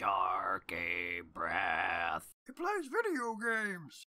sharky breath. He plays video games.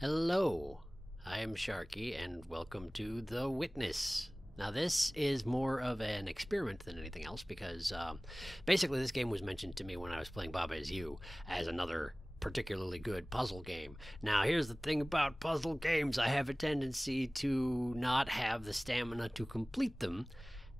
Hello, I am Sharky, and welcome to The Witness. Now, this is more of an experiment than anything else because um, basically, this game was mentioned to me when I was playing Baba Is You as another particularly good puzzle game. Now, here's the thing about puzzle games I have a tendency to not have the stamina to complete them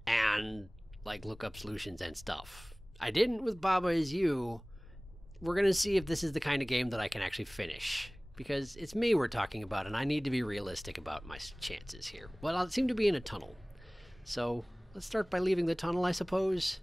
and like look up solutions and stuff. I didn't with Baba Is You. We're going to see if this is the kind of game that I can actually finish because it's me we're talking about, and I need to be realistic about my chances here. Well, I seem to be in a tunnel, so let's start by leaving the tunnel, I suppose.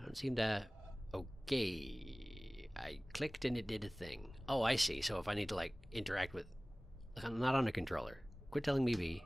I don't seem to... Okay... I clicked and it did a thing. Oh, I see. So if I need to, like, interact with... I'm not on a controller. Quit telling me B.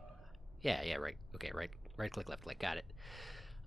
Yeah, yeah, right. Okay, right, right click, left click. Got it.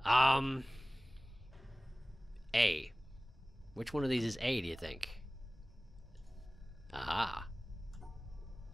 Um... A. Which one of these is A, do you think? Aha.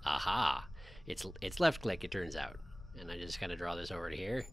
Aha. It's it's left click, it turns out. And I just kind of draw this over to here.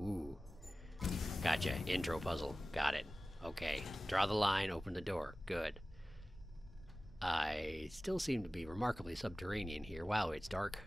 Ooh. Gotcha. Intro puzzle. Got it. Okay. Draw the line, open the door. Good. I still seem to be remarkably subterranean here. Wow, it's dark.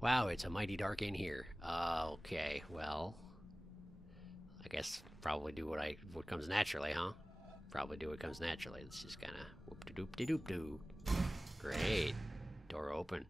Wow, it's a mighty dark in here. Uh, okay, well... I guess probably do what I what comes naturally, huh? Probably do what comes naturally. Let's just kind of whoop-de-doop-de-doop-doo. Great. Door open.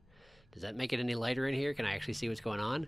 Does that make it any lighter in here? Can I actually see what's going on?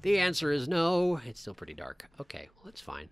The answer is no. It's still pretty dark. Okay, well, that's fine.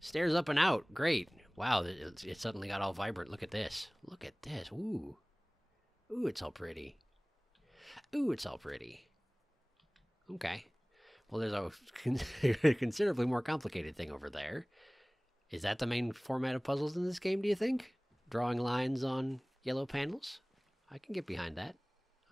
Stairs up and out. Great. Wow, it, it suddenly got all vibrant. Look at this. Look at this. Ooh. Ooh, it's all pretty. Ooh, it's all pretty. Okay. Well, there's a considerably more complicated thing over there. Is that the main format of puzzles in this game, do you think? Drawing lines on yellow panels? I can get behind that.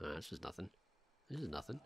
Uh, this is nothing. This is nothing.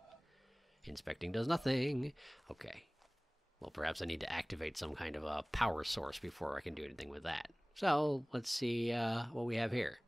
Inspecting does nothing. Okay. Well, perhaps I need to activate some kind of a power source before I can do anything with that. So, let's see uh, what we have here.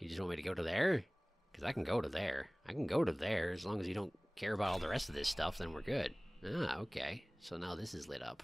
You just want me to go to there? Because I can go to there. I can go to there. As long as you don't care about all the rest of this stuff, then we're good. Ah, okay. So now this is lit up.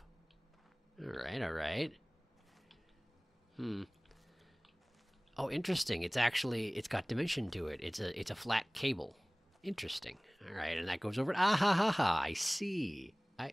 Alright, alright. Hmm. Oh, interesting. It's actually it's got dimension to it. It's a it's a flat cable. Interesting. All right, and that goes over. Ah ha ha ha! I see. I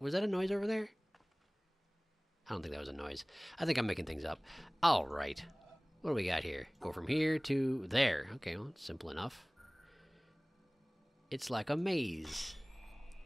was that a noise over there? I don't think that was a noise. I think I'm making things up. All right. What do we got here? Go from here to there. Okay, well, simple enough. It's like a maze.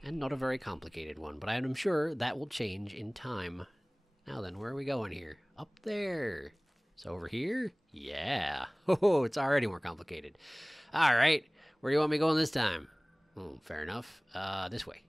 And not a very complicated one, but I'm sure that will change in time. Now then, where are we going here? Up there. So over here? Yeah. Oh, it's already more complicated. All right. Where do you want me going this time? Oh, fair enough. Uh, this way.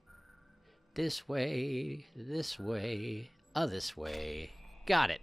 This way. This way. Uh, this way. Got it.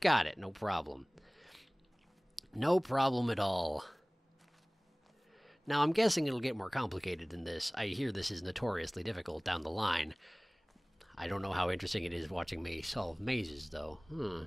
Got it. No problem. No problem at all. Now, I'm guessing it'll get more complicated than this. I hear this is notoriously difficult down the line. I don't know how interesting it is watching me solve mazes, though. Hmm.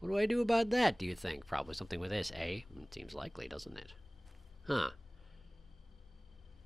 What do I do about that, do you think? Probably something with this, eh? It seems likely, doesn't it? Huh.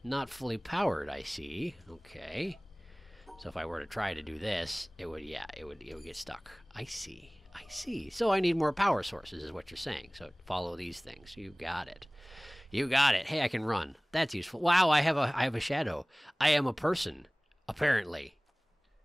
Not fully powered, I see. Okay. So if I were to try to do this, it would, yeah, it would, it would get stuck. I see. I see. So I need more power sources, is what you're saying. So follow these things. You got it. You got it. Hey, I can run. That's useful. Wow, I have a, I have a shadow. I am a person, apparently.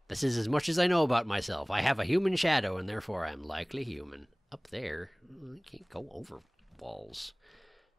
This is as much as I know about myself. I have a human shadow, and therefore I'm likely human. Up there, I can't go over walls.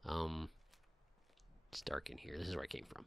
Um, it's dark in here. This is where I came from.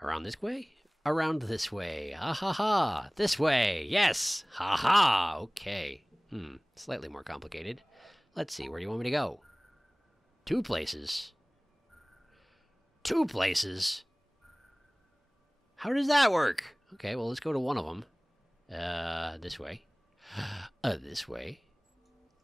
Around this way? Around this way. Ah ha ha. This way. Yes. Ha ha. Okay. Hmm. Slightly more complicated. Let's see. Where do you want me to go? Two places. Two places? How does that work? Okay, well, let's go to one of them. Uh, this way. Uh, this way.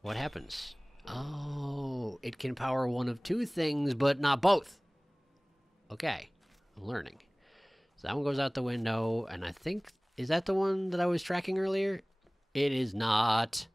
What happens? Oh, it can power one of two things, but not both. Okay, I'm learning. So that one goes out the window, and I think... Is that the one that I was tracking earlier? It is not.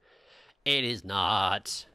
It is not.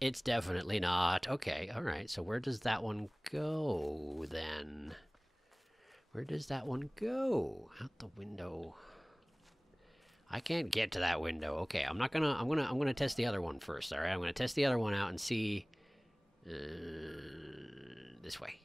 It's definitely not. Okay, alright. So where does that one go, then? Where does that one go? Out the window. I can't get to that window. Okay, I'm not gonna. I'm gonna. I'm gonna test the other one first. All right, I'm gonna test the other one out and see. Uh, this way.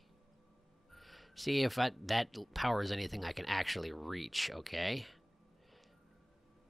See if I, that powers anything I can actually reach. Okay.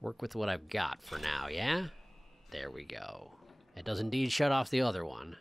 Work with what I've got for now. Yeah. There we go. It does indeed shut off the other one.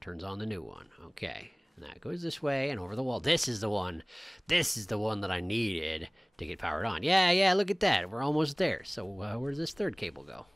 Turns on the new one. Okay. And that goes this way and over the wall. This is the one. This is the one that I needed to get powered on. Yeah, yeah, look at that. We're almost there. So uh, where does this third cable go?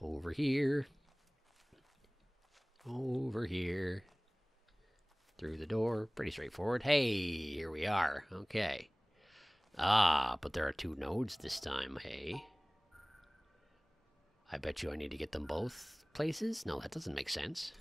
Over here. Over here. Through the door. Pretty straightforward. Hey, here we are. Okay. Ah, but there are two nodes this time, hey? I bet you I need to get them both places? No, that doesn't make sense.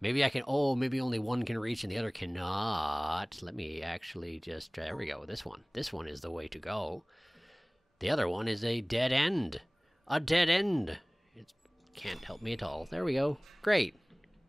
Maybe I can... Oh, maybe only one can reach and the other cannot. Let me actually just... There we go. This one. This one is the way to go. The other one is a dead end. A dead end. It can't help me at all. There we go. Great.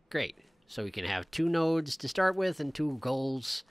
Great. So we can have two nodes to start with and two goals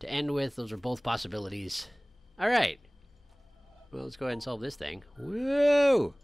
to end with. Those are both possibilities. All right. Well, let's go ahead and solve this thing. Woo!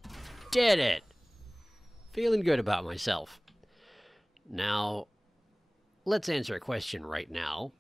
Did it! Feeling good about myself. Now, let's answer a question right now.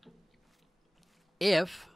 If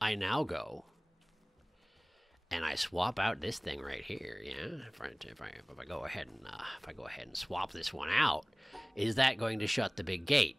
I now go and I swap out this thing right here, yeah, if I, if I, if I go ahead and uh, if I go ahead and swap this one out, is that going to shut the big gate?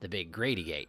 The big Grady gate?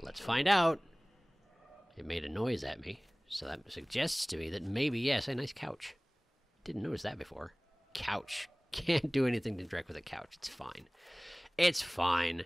Let's find out. It made a noise at me, so that suggests to me that maybe, yes, a nice couch. Didn't notice that before. Couch. Can't do anything to direct with a couch. It's fine. It's fine.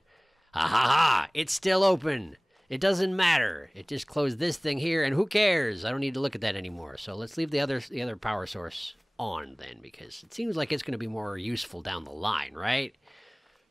Ha ha ha! It's still open. It doesn't matter. It just closed this thing here, and who cares? I don't need to look at that anymore. So let's leave the other the other power source on then, because it seems like it's going to be more useful down the line, right?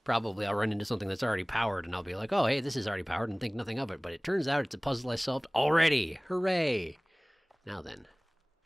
Probably I'll run into something that's already powered, and I'll be like, oh, hey, this is already powered, and think nothing of it. But it turns out it's a puzzle I solved already. Hooray! Now then.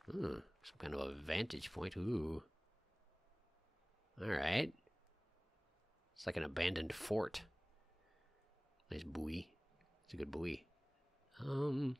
Hmm, some kind of a vantage point. Ooh. Alright. It's like an abandoned fort. Nice buoy. It's a good buoy. Um,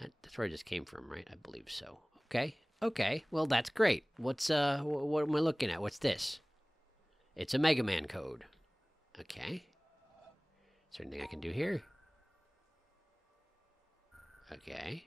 that, that's where I just came from, right? I believe so. Okay. Okay. Well, that's great. What's, uh, wh what am I looking at? What's this? It's a Mega Man code. Okay. Is there anything I can do here? Okay.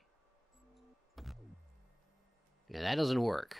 Yeah, that doesn't work.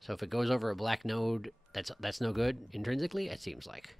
So if it goes over a black node, that's that's no good intrinsically, it seems like.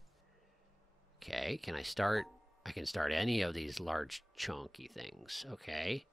Okay, can I start? I can start any of these large chunky things. Okay.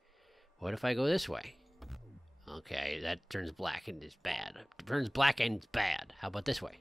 What if I go this way? Okay, that turns black and is bad. It turns black and bad. How about this way?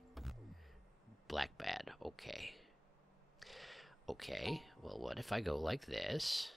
Black bad. Okay. Okay, well, what if I go like this?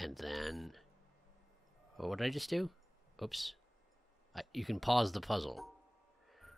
And then... What did I just do? Oops. I, you can pause the puzzle.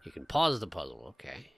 You can pause the puzzle, okay.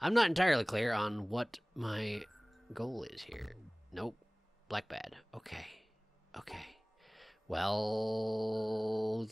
I'm not entirely clear on what my goal is here. Nope. Black bad. Okay. Okay. Well...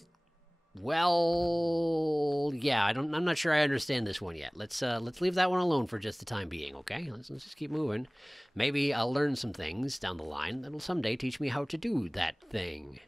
Well, yeah, I don't. I'm not sure I understand this one yet. Let's uh, let's leave that one alone for just the time being, okay? Let's, let's just keep moving. Maybe I'll learn some things down the line that'll someday teach me how to do that thing.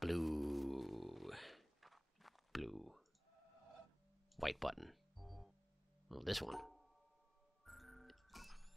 Blue, blue, white button. Oh, this one.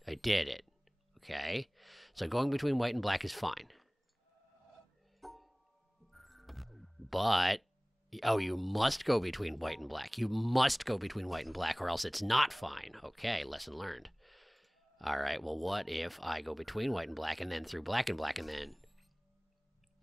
I did it. Okay, so going between white and black is fine. But Oh, you must go between white and black. You must go between white and black, or else it's not fine. Okay, lesson learned. All right, well, what if I go between white and black and then through black and black and then...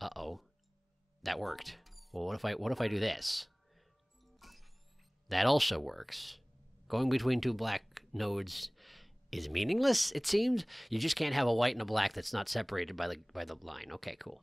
Uh-oh. That worked. Well, what if I what if I do this? That also works. Going between two black nodes is meaningless, it seems. You just can't have a white and a black that's not separated by the by the line. Okay, cool.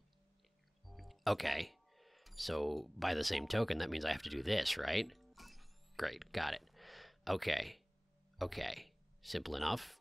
Okay. So by the same token, that means I have to do this, right? Great, got it. Okay, okay, simple enough.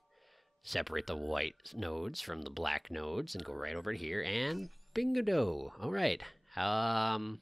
Separate the white nodes from the black nodes and go right over here and bingo-do. All right. Um.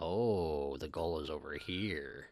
Oh, the goal is over here.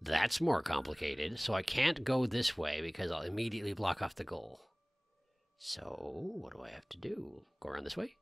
That's more complicated. So I can't go this way because I'll immediately block off the goal. So, what do I have to do? Go around this way?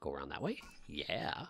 Go around that way? Yeah.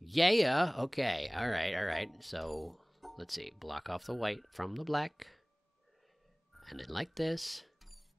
Yeah, yeah. okay. All right, all right. So, let's see. Block off the white from the black. And then like this.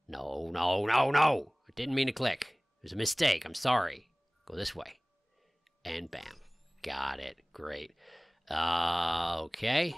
No, no, no, no! I didn't mean to click. It was a mistake. I'm sorry. Go this way. And bam. Got it. Great. Uh, okay.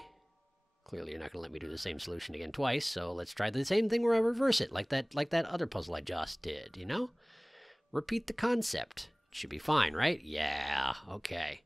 Clearly you're not going to let me do the same solution again twice, so let's try the same thing where I reverse it, like that like that other puzzle I just did, you know? Repeat the concept. Should be fine, right? Yeah, okay.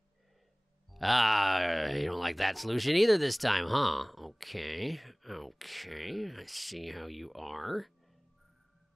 Ah, uh, you don't like that solution either this time, huh? Okay, okay, I see how you are.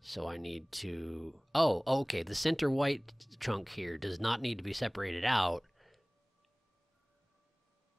So I need to... Oh, okay, the center white chunk here does not need to be separated out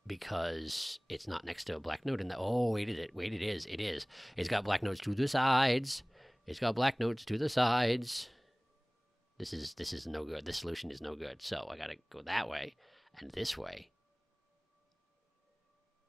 because it's not next to a black node in the oh wait it wait it is it is. It's got black nodes to the sides. It's got black nodes to the sides. This is this is no good. This solution is no good. So i gotta go that way and this way.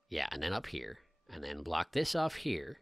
Yeah and then up here and then block this off here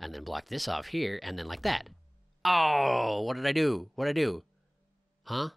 and then block this off here and then like that oh what did i do what did i do huh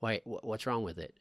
wait wh what's wrong with it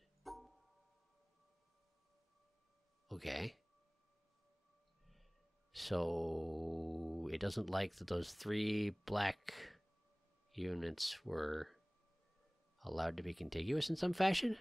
Okay. So it doesn't like that those three black units were allowed to be contiguous in some fashion?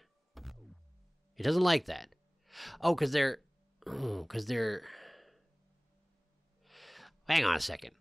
It doesn't like that. Oh, because they're... Because they're... Hang on a second.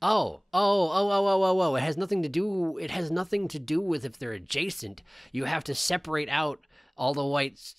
Oh, oh, oh, oh, oh, oh, oh. It has nothing to do... It has nothing to do with if they're adjacent. You have to separate out all the whites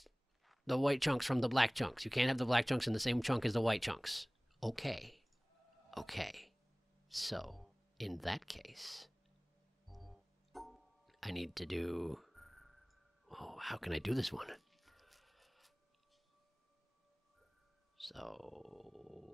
the white chunks from the black chunks. You can't have the black chunks in the same chunk as the white chunks. Okay. Okay. So, in that case, I need to do... Oh, how can I do this one? So,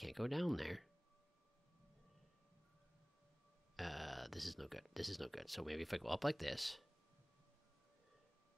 can't go down there. Uh, this is no good. This is no good. So maybe if I go up like this...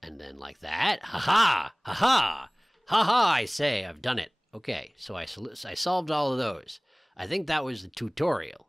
And then like that. Ha ha! Ha ha! Ha ha! I say, I've done it. Okay, so I, I solved all of those. I think that was the tutorial,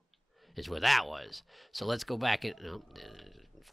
is what that was. So let's go back and... No,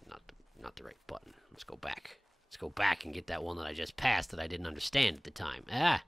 not the, not the right button. Let's go back. Let's go back and get that one that I just passed that I didn't understand at the time. Ah!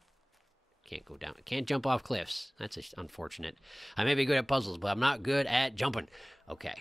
Can't go down. I Can't jump off cliffs. That's unfortunate. I may be good at puzzles, but I'm not good at jumping. Okay.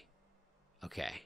Okay.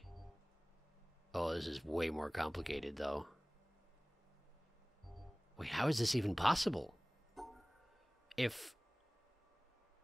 Oh, this is way more complicated, though. Wait, how is this even possible? If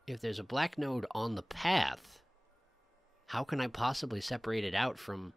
if there's a black node on the path, how can I possibly separate it out from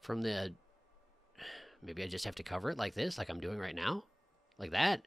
from the maybe I just have to cover it like this, like I'm doing right now? Like that?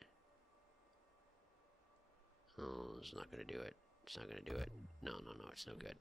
Oh, it's not going to do it. It's not going to do it. No, no, no, it's no good.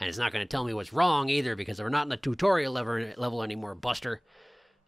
And it's not going to tell me what's wrong either because we're not in the tutorial level, level anymore, Buster.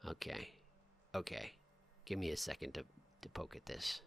Okay. Okay. Give me a second to, to poke at this.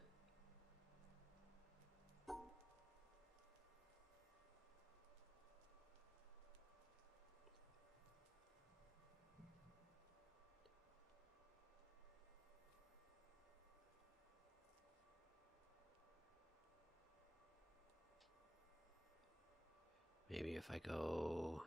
Maybe if I go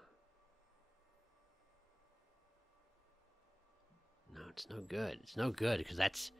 No, it's no good. It's no good because that's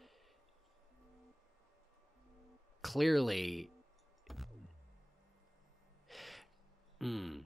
clearly mm,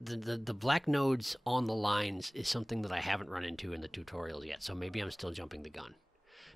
the, the the black nodes on the lines is something that I haven't run into in the tutorials yet. So maybe I'm still jumping the gun.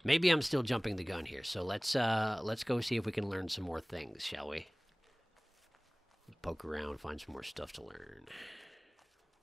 Maybe I'm still jumping the gun here. So let's uh let's go see if we can learn some more things, shall we? Poke around, find some more stuff to learn.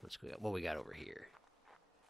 Let's go. What we got over here?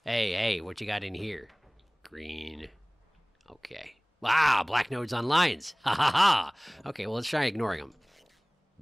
Hey, hey, what you got in here? Green. Okay. Wow, black nodes on lines. Ha ha ha. Okay, well, let's try ignoring them.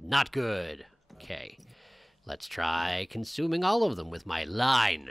Not good. Okay. Let's try consuming all of them with my line.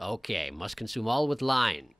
Okay, must consume all with line.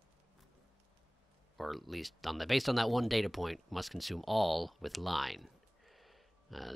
Or at least on the based on that one data point, must consume all with line. Uh,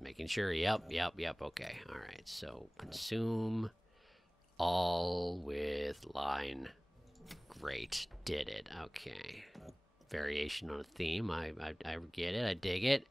making sure, yep, yep, yep, okay. Alright, so consume all with line. Great. Did it. Okay. variation on a theme. I, I, I get it. I dig it.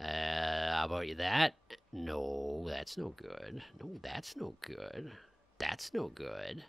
Uh, how about you that? No, that's no good. No, that's no good. That's no good.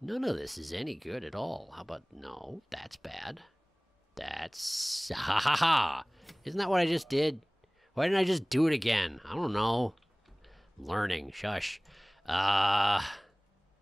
None of this is any good at all. How about no? That's bad. That's ha ha ha. Isn't that what I just did? Why didn't I just do it again? I don't know. Learning. Shush. Uh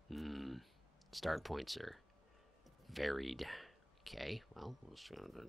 hmm. Start points are varied. Okay, well,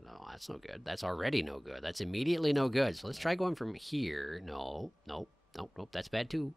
no, that's no good. That's already no good. That's immediately no good. So let's try going from here. No, nope, nope, nope. That's bad too.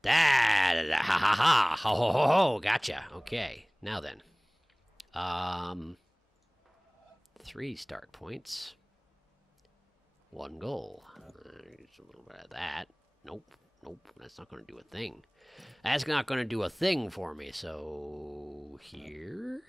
That, ha ha ha, ho ho ho ho. Gotcha. Okay, now then. Um, three start points. One goal. Uh, a little bit of that. Nope, nope. That's not going to do a thing. That's not going to do a thing for me. So here.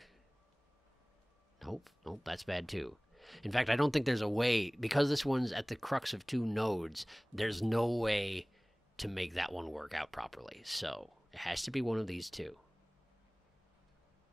Nope, nope, that's bad too. In fact, I don't think there's a way, because this one's at the crux of two nodes, there's no way to make that one work out properly. So it has to be one of these two.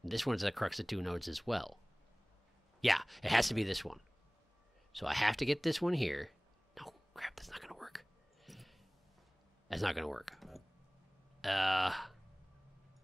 This one's at the crux of two nodes as well. Yeah, it has to be this one. So I have to get this one here. No, crap, that's not going to work. That's not going to work. Uh,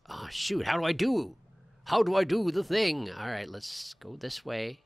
oh, shoot, how do I do? How do I do the thing? All right, let's go this way.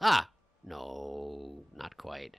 Ah, no, not quite.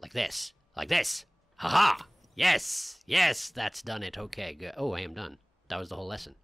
Like this, like this. Haha! -ha! Yes, yes, that's done it. Okay, good. Oh, I am done. That was the whole lesson.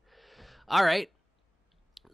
All right.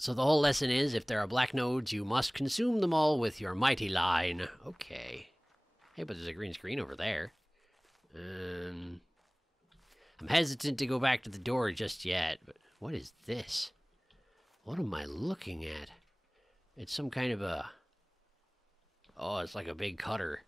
So the whole lesson is if there are black nodes, you must consume them all with your mighty line. Okay. Hey, but there's a green screen over there. Um, I'm hesitant to go back to the door just yet, but what is this? What am I looking at? It's some kind of a... Oh, it's like a big cutter.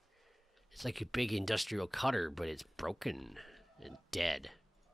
It's like a big industrial cutter, but it's broken and dead.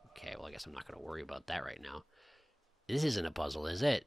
Okay, well, I guess I'm not going to worry about that right now. This isn't a puzzle, is it?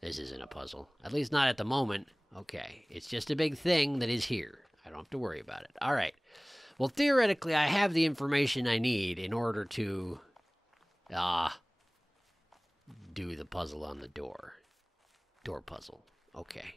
This isn't a puzzle. At least not at the moment. Okay, it's just a big thing that is here. I don't have to worry about it. All right. Well, theoretically, I have the information I need in order to... Ah... Uh, do the puzzle on the door. Door puzzle. Okay.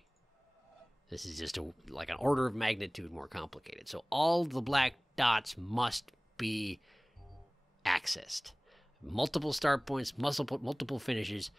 This is just a, like an order of magnitude more complicated. So all the black dots must be accessed. Multiple start points, multiple, multiple finishes.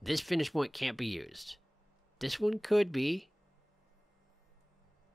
This finish point can't be used. This one could be.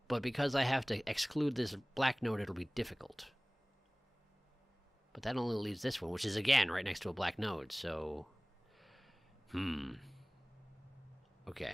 But because I have to exclude this black node, it'll be difficult. But that only leaves this one, which is again right next to a black node, so Hmm. Okay.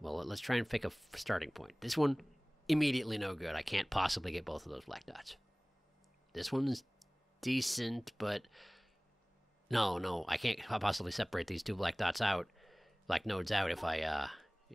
Well, let's try and pick a starting point. This one, immediately no good. I can't possibly get both of those black dots. This one's decent, but... No, no, I can't possibly separate these two black dots out, black nodes out if I, uh...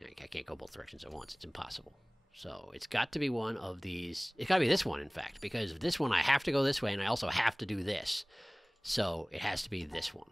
I can't go both directions at once. It's impossible. So it's got to be one of these. It's got to be this one, in fact, because this one I have to go this way, and I also have to do this. So it has to be this one.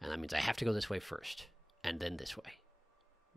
And that means I have to go this way first, and then this way.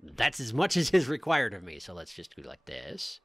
That's as much as is required of me. So let's just do like this,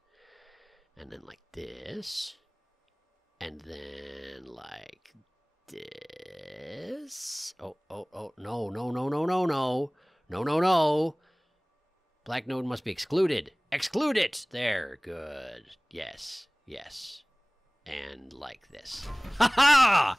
and then like this, and then like this. Oh, oh, oh, no, no, no, no, no, no. No, no, no. Black node must be excluded. Exclude it! There, good. Yes, yes. And like this. Ha ha!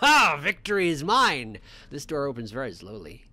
Ha! Victory is mine! This door opens very slowly.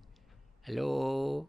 Hello?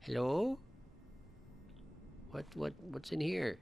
Hello? What, what, what's in here?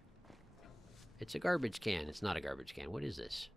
It's a garbage can. It's not a garbage can. What is this?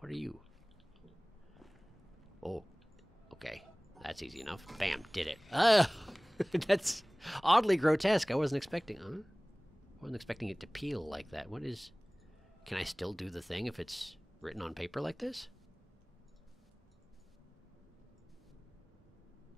What are you? Oh, okay. That's easy enough. Bam, did it. Ah! That's oddly grotesque. I wasn't expecting, huh? I wasn't expecting it to peel like that. What is... Can I still do the thing if it's written on paper like this?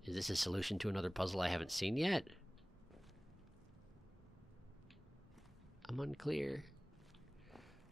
Is this a solution to another puzzle I haven't seen yet? I'm unclear.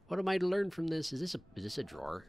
What am I to learn from this? Is this a is this a drawer?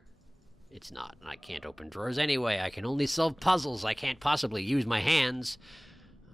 It's not. I can't open drawers anyway. I can only solve puzzles. I can't possibly use my hands.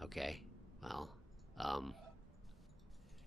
Okay. Well, um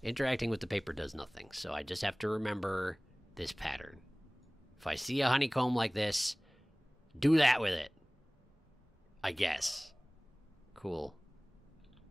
interacting with the paper does nothing. So I just have to remember this pattern. If I see a honeycomb like this, do that with it. I guess. Cool.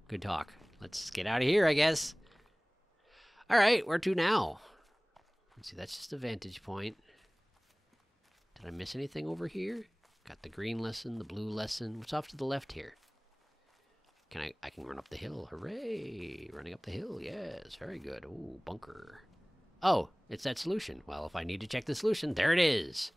Good talk. Let's get out of here, I guess. All right, where to now? Let's see, that's just a vantage point. Did I miss anything over here? Got the green lesson, the blue lesson. What's off to the left here? Can I, I can run up the hill. Hooray! Running up the hill, yes. Very good. Ooh, bunker. Oh, it's that solution. Well, if I need to check the solution, there it is.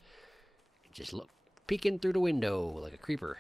Just look, peeking through the window like a creeper.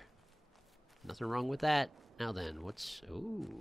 Nothing wrong with that. Now then, what's... Ooh.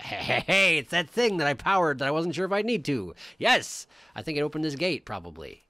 Hey, hey, it's that thing that I powered that I wasn't sure if I'd need to. Yes! I think it opened this gate, probably.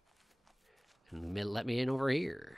And let me in over here.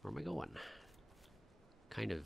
Where am I going? Kind of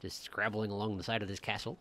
just scrabbling along the side of this castle.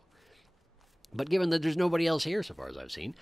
But given that there's nobody else here, so far as I've seen,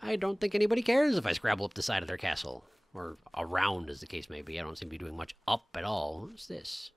I don't think anybody cares if I scrabble up the side of their castle. Or around, as the case may be. I don't seem to be doing much up at all. What's this?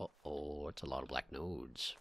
Uh-oh, it's a lot of black nodes.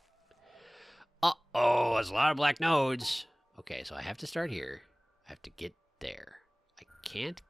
Uh-oh, it's a lot of black nodes. Okay, so I have to start here. I have to get there. I can't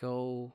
go...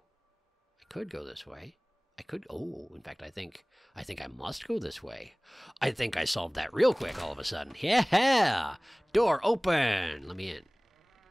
Could go this way. I could... Oh, in fact, I think... I think I must go this way. I think I solved that real quick all of a sudden. Yeah! Door open! Let me in.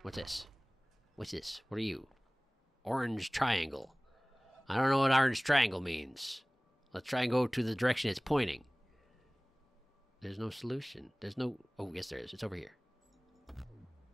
What's this? What's this? What are you? Orange triangle. I don't know what orange triangle means. Let's try and go to the direction it's pointing. There's no solution. There's no... Oh, yes there is. It's over here.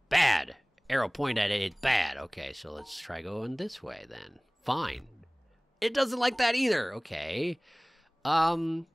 Bad! Arrow point at it. It's bad. Okay, so let's try going this way then. Fine. It doesn't like that either. Okay. Um...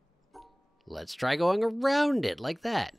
Let's try going around it like that.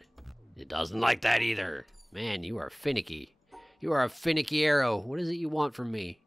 It doesn't like that either. Man, you are finicky. You are a finicky arrow. What is it you want from me?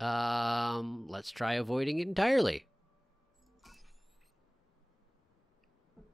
Um, let's try avoiding it entirely.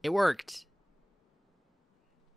It worked.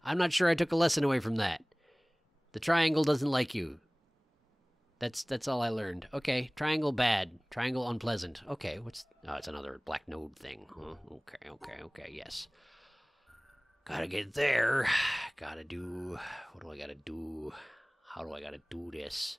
I'm not sure I took a lesson away from that. The triangle doesn't like you. That's that's all I learned. Okay, triangle bad, triangle unpleasant. Okay, what's oh, it's another black node thing. Huh? Okay, okay, okay. Yes. Gotta get there. Gotta do. What do I gotta do? How do I gotta do this?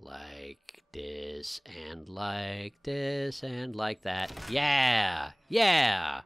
Like this, and like this, and like that. Yeah! Yeah!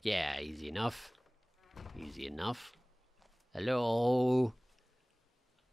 Yeah, easy enough. Easy enough. Hello?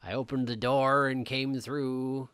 I opened the door and came through.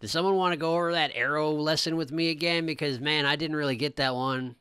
Does someone want to go over that arrow lesson with me again? Because, man, I didn't really get that one.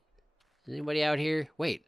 Is anybody out here? Wait.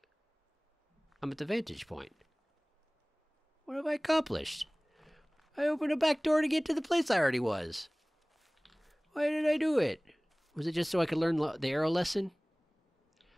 I'm at the vantage point. What have I accomplished? I opened a back door to get to the place I already was. Why did I do it? Was it just so I could learn the arrow lesson?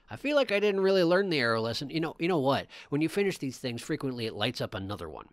I feel like I didn't really learn the arrow lesson. You know, you know what? When you finish these things, frequently it lights up another one.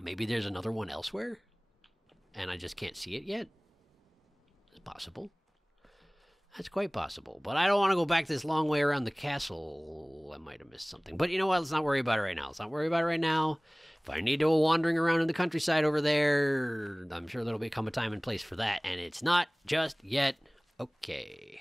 Maybe there's another one elsewhere, and I just can't see it yet. It's possible. That's quite possible. But I don't want to go back this long way around the castle. I might have missed something. But you know what? Let's not worry about it right now. Let's not worry about it right now. If I need to go wandering around in the countryside over there, I'm sure there'll become a time and place for that. And it's not just yet. Okay.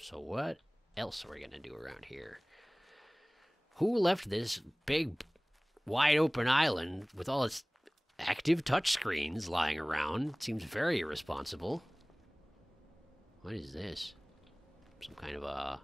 So what else are we going to do around here? Who left this big, wide open island with all its active touchscreens lying around? Seems very irresponsible. What is this? Some kind of a...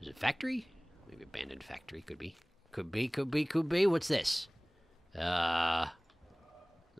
Is it factory? Maybe abandoned factory, could be. Could be, could be, could be. What's this? Uh...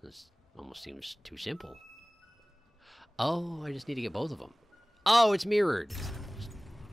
This almost seems too simple. Oh, I just need to get both of them. Oh, it's mirrored.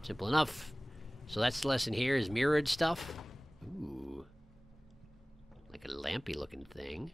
Simple enough. So that's the lesson here, is mirrored stuff. Like a lampy looking thing.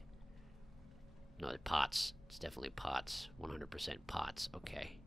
No, they're pots. It's definitely pots. 100% pots. Okay.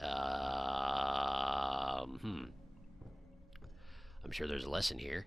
Um, hmm. I'm sure there's a lesson here.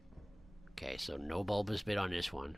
Okay, so no bulbous bit on this one.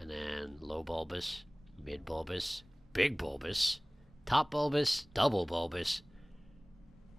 And then low bulbous, mid bulbous, big bulbous, top bulbous, double bulbous,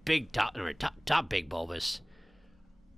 big top, or top, top big bulbous,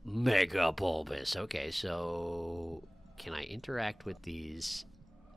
mega bulbous. Okay, so can I interact with these?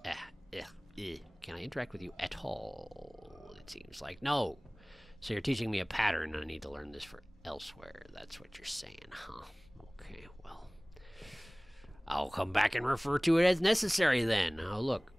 Eh, eh, eh. Can I interact with you at all? It seems like no. So you're teaching me a pattern, I need to learn this for elsewhere. That's what you're saying, huh? Okay, well. I'll come back and refer to it as necessary then. Oh, look.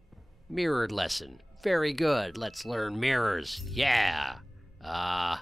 Mirrored lesson. Very good. Let's learn mirrors. Yeah. Uh,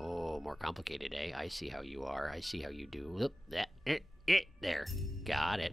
oh, more complicated, eh? I see how you are. I see how you do. Oop, that, eh, it. There. Got it.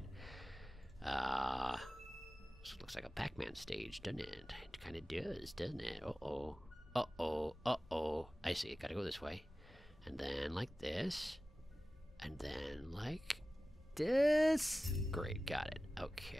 Uh, this looks like a Pac-Man stage, doesn't it? It kind of does, doesn't it? Uh-oh. Uh-oh. Uh-oh. I see. Gotta go this way. And then like this. And then like this. Great. Got it. Okay.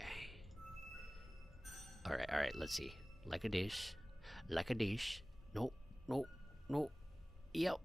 Alright, alright. Let's see. Like a dish. Like a dish. Nope. Nope. Nope. Yep.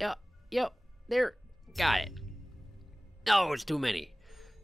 Yep. Yep. There. Got it. No, it's too many.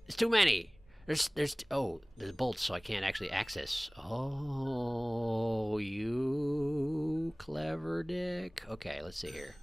It's too many. There's, there's, oh, there's bolts, so I can't actually access. Oh, you clever dick. Okay, let's see here.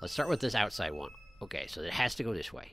Let's start with this outside one. Okay, so it has to go this way.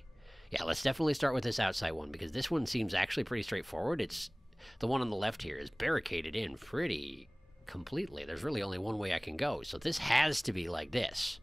Yeah, let's definitely start with this outside one, because this one seems actually pretty straightforward. It's, the one on the left here is barricaded in pretty completely. There's really only one way I can go, so this has to be like this.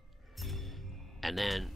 And then...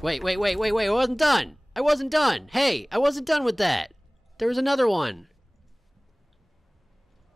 Wait, wait, wait, wait, wait, I wasn't done! I wasn't done! Hey, I wasn't done with that! There was another one!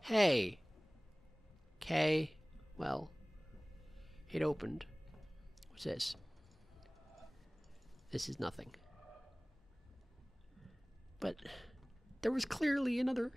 Hey. Okay. Well. It opened. What's this? This is nothing. But there was clearly another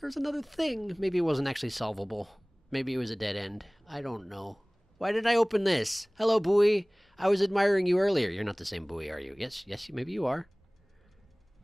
there was another thing. Maybe it wasn't actually solvable. Maybe it was a dead end. I don't know. Why did I open this? Hello, buoy. I was admiring you earlier. You're not the same buoy, are you? Yes, yes, maybe you are.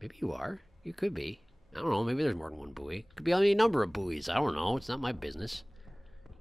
Maybe you are. You could be. I don't know. Maybe there's more than one buoy. Could be any number of buoys. I don't know. It's not my business.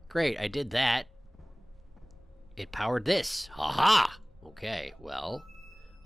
Great, I did that. It powered this. Ha-ha! Okay, well.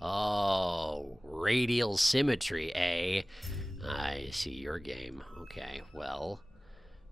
Oh, radial symmetry, eh? I see your game. Okay, well,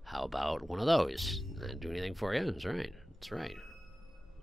how about one of those? Not do anything for you? That's right. That's right.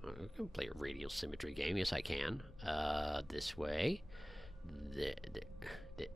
I can play a radial symmetry game. Yes, I can. Uh, this way.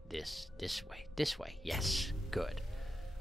This, this way. This way. Yes. Good.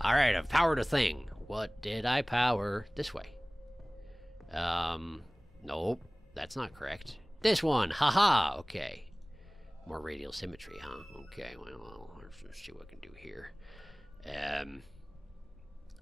All right, I've powered a thing. What did I power? This way. Um, nope. That's not correct. This one. Haha. -ha. Okay. More radial symmetry, huh? Okay, well, let's see what I can do here. Um,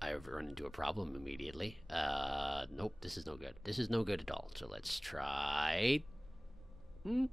I've run into a problem immediately. Uh, nope, this is no good. This is no good at all. So let's try... Hmm?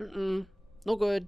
Mm-mm. No good.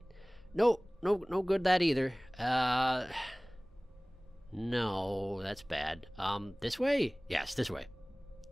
No, no, no good that either. Uh... No, that's bad. Um, this way? Yes, this way.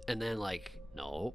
And then, like, no.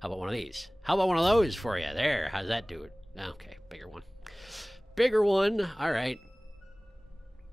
How about one of these? How about one of those for you? There, how's that do it? Okay, bigger one. Bigger one. All right.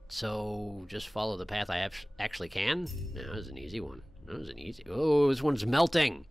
So just follow the path I actually can. No, that was an easy one. That was an easy. Oh, this one's melting.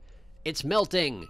It's melting.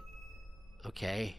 Okay.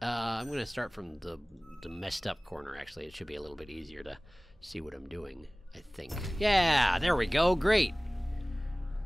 Uh, I'm gonna start from the the messed up corner. Actually, it should be a little bit easier to see what I'm doing. I think. Yeah, there we go. Great.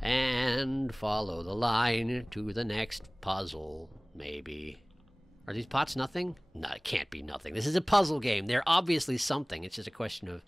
And follow the line to the next puzzle, maybe. Are these pots nothing? No, it can't be nothing. This is a puzzle game. They're obviously something. It's just a question of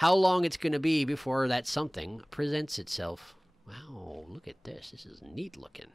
how long it's going to be before that something presents itself. Wow, look at this. This is neat looking.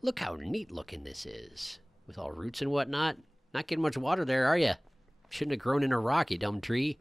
Look how neat looking this is. With all roots and whatnot. Not getting much water there, are you? Shouldn't have grown in a rock, you dumb tree.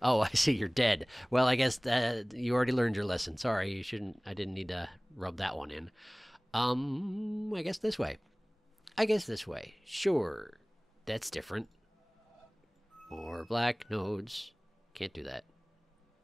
Oh, I see, you're dead. Well, I guess that you already learned your lesson. Sorry, you shouldn't, I didn't need to rub that one in. Um, I guess this way. I guess this way. Sure. That's different. More black nodes. Can't do that.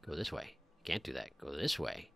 Go this way. Can't do that. Go this way.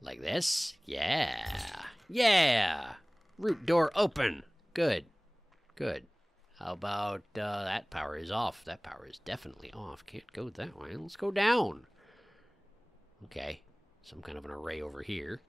Like this? Yeah. Yeah! Root door open. Good. Good. How about uh, that power is off? That power is definitely off. Can't go that way. Let's go down. Okay. Some kind of an array over here.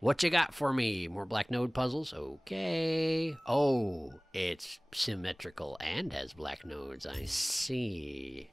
What you got for me? More black node puzzles? Okay. Oh, it's symmetrical and has black nodes. I see.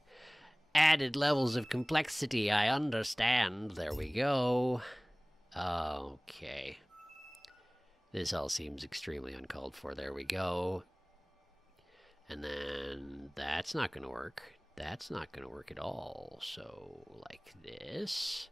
Added levels of complexity. I understand. There we go. Okay. This all seems extremely uncalled for. There we go. And then that's not going to work. That's not going to work at all. So, like this.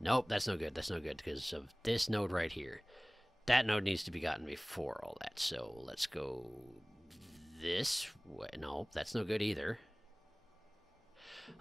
Nope, that's no good. That's no good because of this node right here. That node needs to be gotten before all that. So let's go this way. No, that's no good either.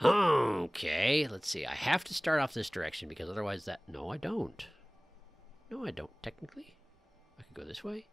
Okay, let's see. I have to start off this direction because otherwise that... No, I don't. No, I don't, technically. I could go this way.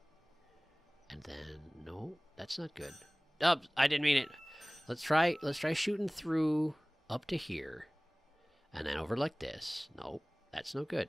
And then, no, that's not good. Up. I didn't mean it. Let's try. Let's try shooting through up to here, and then over like this. No, that's no good.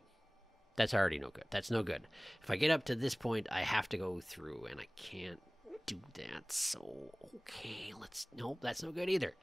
That's already no good. That's no good. If I get up to this point, I have to go through, and I can't do that. So okay, let's. Nope, that's no good either.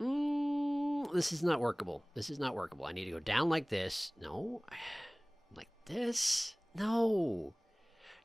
Mm, this is not workable. This is not workable. I need to go down like this. No, like this. No.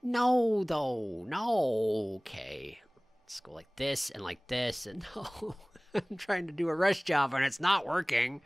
No, though. No. Okay. Let's go like this and like this. And no. I'm trying to do a rush job and it's not working.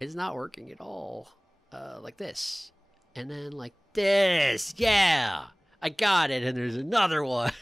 It's not working at all. Uh, like this. And then like this. Yeah. I got it. And there's another one.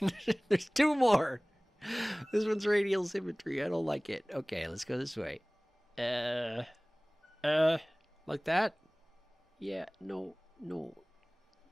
there's two more. This one's radial symmetry. I don't like it. Okay, let's go this way. Uh, uh, like that? Yeah, no, no,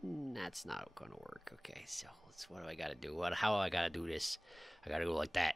that's not gonna work. Okay, so let's. What do I gotta do? What? How I gotta do this? I gotta go like that,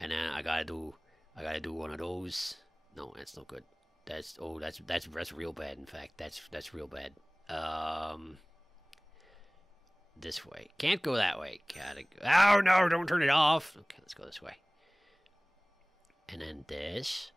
and then I gotta do. I gotta do one of those. No, that's no good. That's oh, that's that's that's real bad. In fact, that's that's real bad. Um, this way. Can't go that way. Gotta go. Oh no! Don't turn it off. Okay, let's go this way. And then this.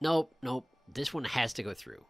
Nope, nope. This one has to go through,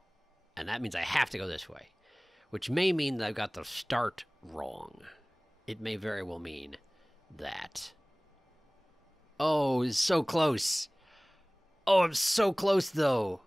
and that means I have to go this way which may mean that I've got the start wrong. It may very well mean that. Oh, it's so close. Oh, I'm so close, though.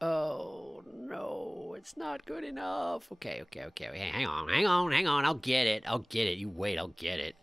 Oh, no, it's not good enough. Okay, okay, okay. Hang on, hang on, hang on. I'll get it. I'll get it. You wait, I'll get it.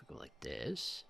If we go like this,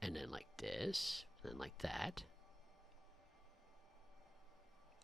and then like this, and then like that.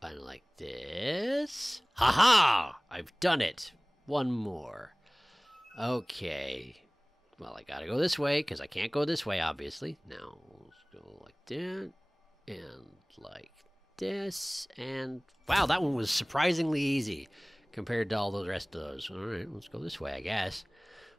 And like this. Haha! -ha! I've done it. One more. Okay. Well, I gotta go this way, because I can't go this way, obviously. Now, let's go like that. And like this. And, wow, that one was surprisingly easy compared to all the rest of those. Alright, let's go this way, I guess.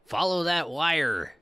Follow that wire,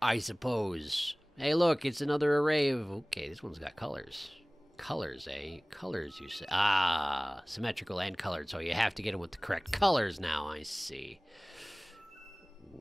I suppose. Hey, look, it's another array of... Okay, this one's got colors. Colors, eh? Colors, you say. Ah, symmetrical and colored. So you have to get them with the correct colors now, I see.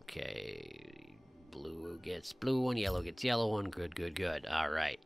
Okay. Blue gets blue one, yellow gets yellow one. Good, good, good. All right.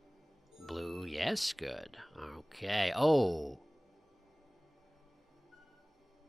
Blue, yes, good. Okay. Oh.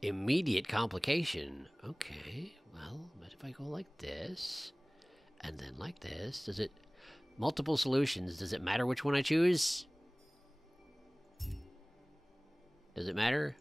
Immediate complication. Okay. Well, but if I go like this, and then like this, does it... Multiple solutions, does it matter which one I choose? Does it matter?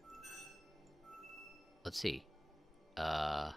Let's see. Uh,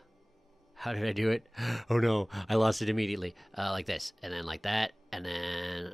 how did I do it? Oh no, I lost it immediately. Uh, like this, and then like that, and then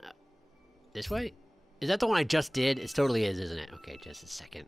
this way. Is that the one I just did? It totally is, isn't it? Okay, just a second.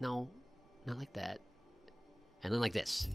No, not like that. And then like this.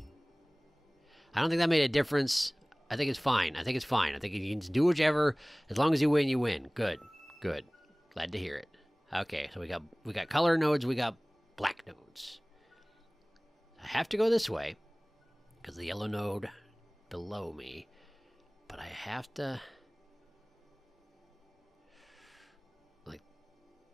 I don't think that made a difference. I think it's fine. I think it's fine. I think you can do whichever. As long as you win, you win. Good. Good. Glad to hear it. Okay, so we got we got color nodes, we got black nodes. I have to go this way because the yellow node below me, but I have to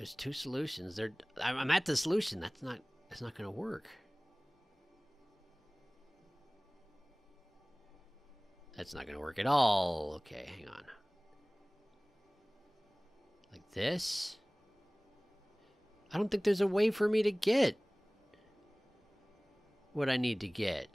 there's two solutions. There I'm at the solution. That's not that's not going to work. That's not to work at all. Okay, hang on. Like this? I don't think there's a way for me to get what I need to get.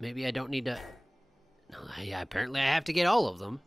Maybe I don't need to... No, yeah, apparently I have to get all of them.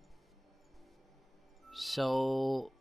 So...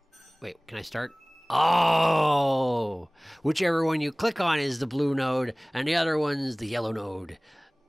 Wait, can I start? Oh! Whichever one you click on is the blue node, and the other one's the yellow node.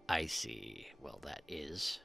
I see. Well, that is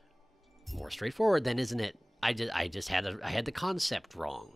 more straightforward then, isn't it? I just I just had a, I had the concept wrong.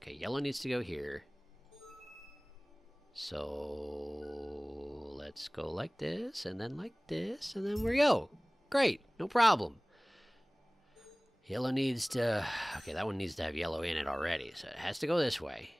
Okay, yellow needs to go here. So let's go like this and then like this and then we go. Great, no problem. Yellow needs to okay, that one needs to have yellow in it already, so it has to go this way.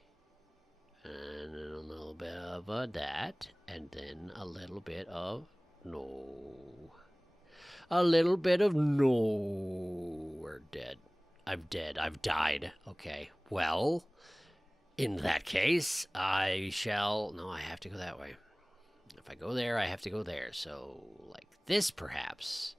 And a little bit of a that, and then a little bit of no. A little bit of no. We're dead. I'm dead. I've died. Okay. Well, in that case, I shall... No, I have to go that way. If I go there, I have to go there. So, like this, perhaps.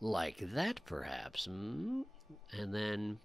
Like that, perhaps. Mm? And then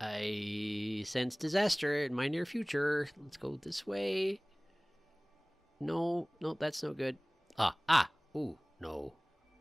I sense disaster in my near future. Let's go this way. No, no, that's no good. Ah, ah, ooh, no,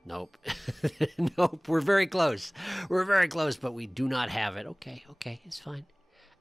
nope, nope. We're very close. We're very close, but we do not have it. Okay, okay, it's fine.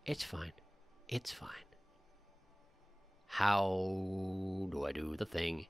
It's fine. It's fine. How do I do the thing?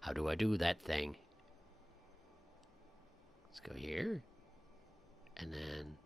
How do I do that thing? Let's go here. And then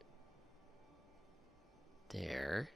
there.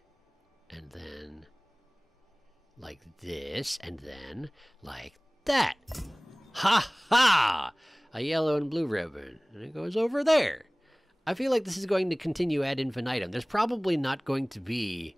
And then like this. And then like that. Ha ha! A yellow and blue ribbon. And it goes over there. I feel like this is going to continue ad infinitum. There's probably not going to be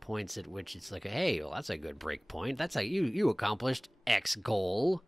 points at which it's like, hey, well, that's a good break point. That's like you you accomplished X goal.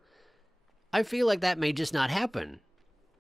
I feel like that may just not happen.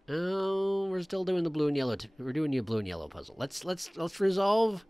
Oh, we're still doing the blue and yellow. we're doing your blue and yellow puzzle. Let's let's let's resolve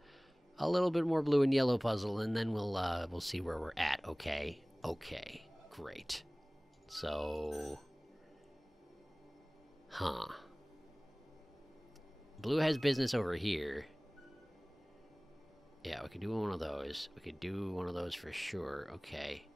a little bit more blue and yellow puzzle, and then we'll uh, we'll see where we're at. Okay, okay, great. So, huh? Blue has business over here. Yeah, we could do one of those. We could do one of those for sure. Okay.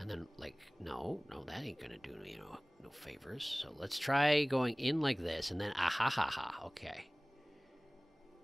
And then, like, no, no, that ain't gonna do, you know, no favors. So let's try going in like this, and then, ah ha ha ha, okay.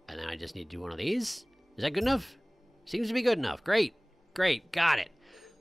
And then I just need to do one of these? Is that good enough? Seems to be good enough. Great, great, got it.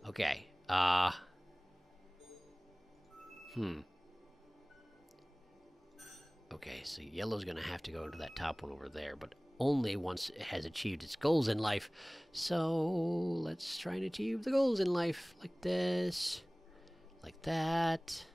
Okay, uh... Hmm. Okay, so yellow's gonna have to go into that top one over there, but only once it has achieved its goals in life. So let's try and achieve the goals in life like this, like that.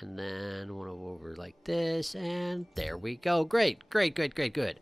And then one over like this, and there we go. Great, great, great, great, good.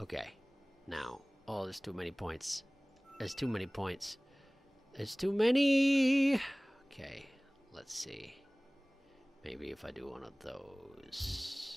Okay, now, oh, there's too many points. There's too many points. There's too many. Okay, let's see. Maybe if I do one of those.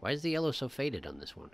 Why is the yellow so faded on this one?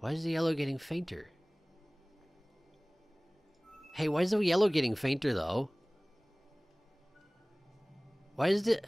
Why is the yellow getting fainter? Hey, why is the yellow getting fainter, though? Why is it...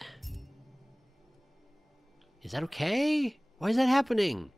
Is that okay? Why is that happening?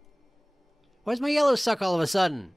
Why does my yellow suck all of a sudden?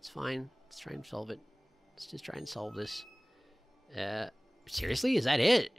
It's fine. Let's try and solve it. Let's just try and solve this. Uh, seriously? Is that it?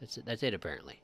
That's it, that's it apparently.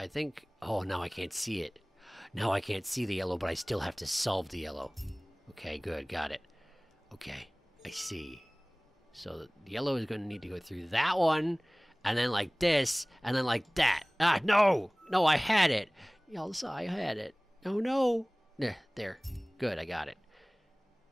I think... Oh, now I can't see it. Now I can't see the yellow, but I still have to solve the yellow. Okay, good. Got it. Okay, I see. So the yellow is going to need to go through that one, and then like this, and then like that. Ah, no! No, I had it! Y'all saw I had it. Oh, no! There, there. Good, I got it.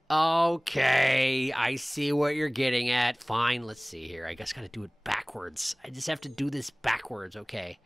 Okay, I see what you're getting at. Fine, let's see here. I guess gotta do it backwards. I just have to do this backwards, okay.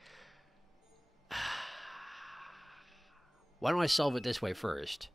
Why don't I solve it this way first?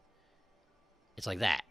It's like that.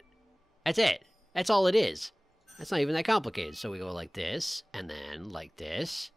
That's it. That's all it is. That's not even that complicated. So we go like this, and then like this,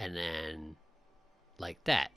and then like that.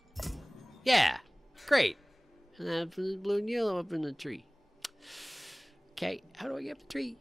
Yeah, great. And then the blue and yellow up in the tree. Okay, how do I get up the tree?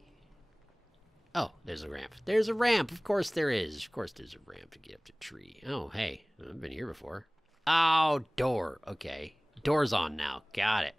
Oh, there's a ramp. There's a ramp. Of course there is. Of course there's a ramp to get up the tree. Oh, hey, I've been here before. Oh, door. Okay. Door's on now. Got it.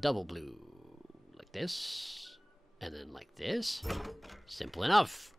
Double blue. Like this. And then like this. Simple enough.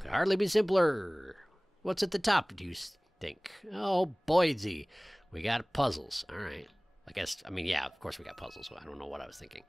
Could hardly be simpler. What's at the top, do you think? Oh, Boydzy. We got puzzles. All right. I guess, I mean, yeah, of course we got puzzles. I don't know what I was thinking.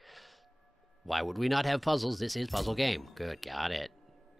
Why would we not have puzzles? This is puzzle game. Good, got it.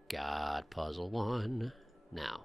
Got puzzle one. Now,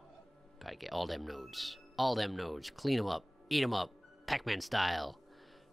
gotta get all them nodes. All them nodes. Clean them up. Eat them up. Pac-Man style.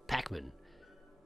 Pac-Man.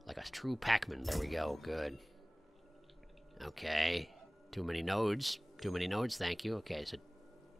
Like a true Pac-Man. There we go. Good. Okay. Too many nodes. Too many nodes, thank you. Okay, so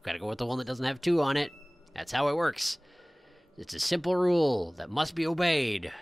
gotta go with the one that doesn't have two on it. That's how it works. It's a simple rule that must be obeyed.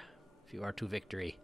If you are to victory.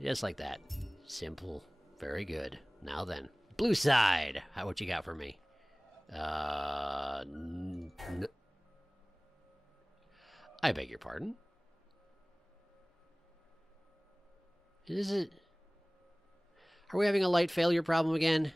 Just like that. Simple. Very good. Now then. Blue side! How what you got for me? Uh... I beg your pardon? Is it... Are we having a light failure problem again?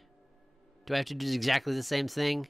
Do I have to do exactly the same thing?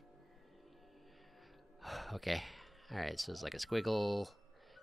okay. Alright, so it's like a squiggle.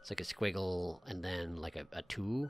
It's like a squiggle, and then like a, a two.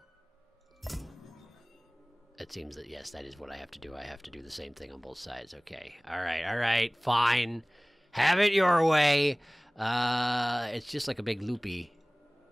It seems that, yes, that is what I have to do. I have to do the same thing on both sides. Okay. Alright, alright, fine. Have it your way. Uh, it's just like a big loopy.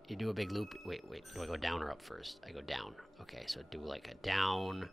You do a big loop. Wait, wait. Do I go down or up first? I go down. Okay, so do like a down,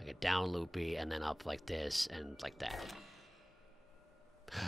like a down loopy, and then up like this, and like that.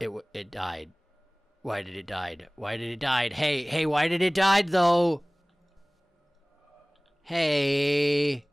it it died. Why did it died? Why did it died? Hey, hey, why did it died though? Hey,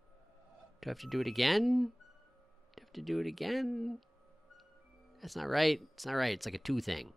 do I have to do it again? Do I have to do it again? That's not right. It's not right. It's like a two thing.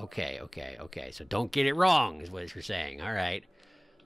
Okay, okay, okay. So don't get it wrong, is what you're saying. All right.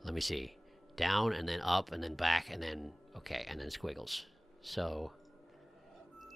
Let me see. Down and then up and then back and then, okay, and then squiggles. So,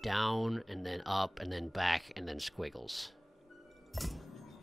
down and then up and then back and then squiggles.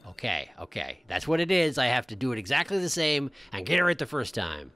Okay, okay. That's what it is. I have to do it exactly the same and get it right the first time.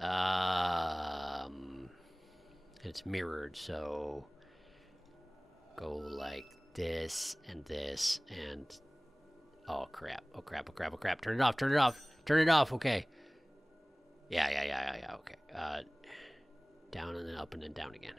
Um, it's mirrored, so go like this and this and oh crap. Oh crap. Oh crap. Oh crap. Turn it off. Turn it off. Turn it off. Okay. Yeah yeah yeah yeah, yeah. Okay. Uh down and then up and then down again.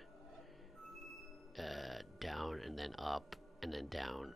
Uh down and then up and then down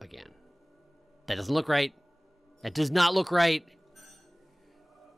again. That doesn't look right. That does not look right.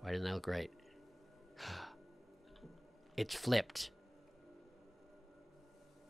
Why doesn't that look right? It's flipped.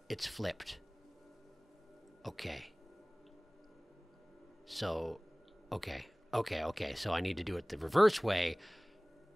It's flipped. Okay. So, okay. Okay, okay. So I need to do it the reverse way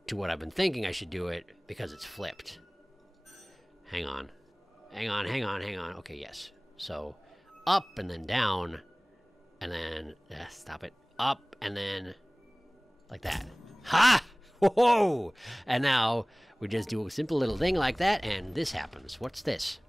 to what I've been thinking I should do it because it's flipped. Hang on. Hang on, hang on, hang on. Okay, yes. So, up and then down and then eh, stop it. Up and then like that. Ha! Whoa! And now we just do a simple little thing like that and this happens. What's this?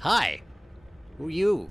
Hi. Who are you?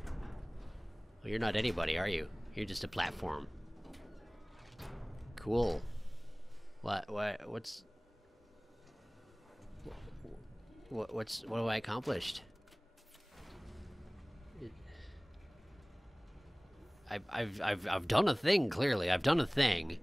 Well, you're not anybody, are you? You're just a platform. Cool. What? What? What's? What? What's? What have I accomplished? I've I've I've I've done a thing. Clearly, I've done a thing.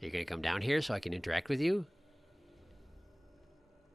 You're gonna come down here so I can interact with you.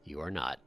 You are not.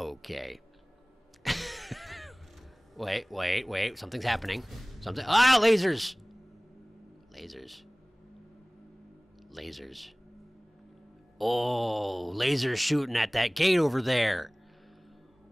Okay. wait, wait, wait. Something's happening. Something. Ah, lasers! Lasers. Lasers. Oh, lasers shooting at that gate over there.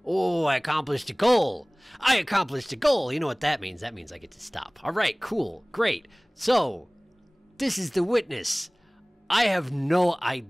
Oh, I accomplished a goal. I accomplished a goal. You know what that means? That means I get to stop. All right, cool. Great. So, this is the witness. I have no I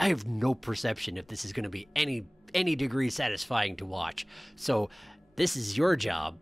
I have no perception if this is going to be any any degree satisfying to watch. So, this is your job.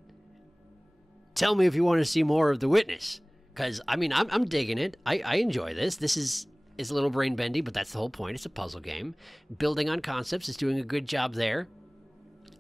Tell me if you want to see more of The Witness. Because, I mean, I'm, I'm digging it. I, I enjoy this. This is, is a little brain bendy, but that's the whole point. It's a puzzle game. Building on concepts is doing a good job there.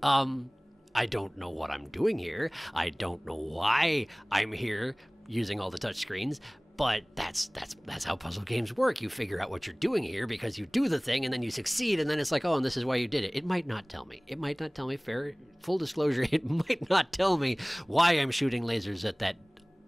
Um, I don't know what I'm doing here. I don't know why I'm here using all the touchscreens, but that's that's that's how puzzle games work. You figure out what you're doing here because you do the thing and then you succeed and then it's like, "Oh, and this is why you did it." It might not tell me. It might not tell me fair full disclosure, it might not tell me why I'm shooting lasers at that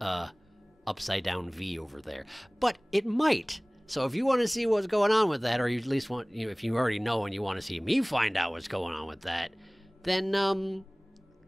uh upside down V over there. But it might. So if you want to see what's going on with that or you at least want you know, if you already know and you want to see me find out what's going on with that, then um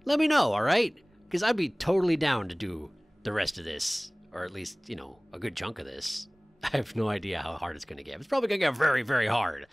let me know, all right? Cuz I'd be totally down to do the rest of this or at least, you know, a good chunk of this. I have no idea how hard it's going to get. It's probably going to get very, very hard.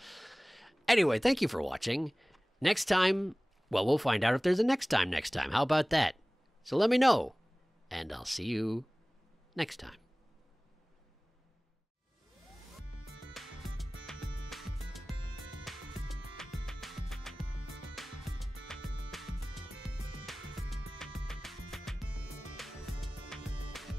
Anyway, thank you for watching. Next time, well, we'll find out if there's a next time next time. How about that? So let me know, and I'll see you next time.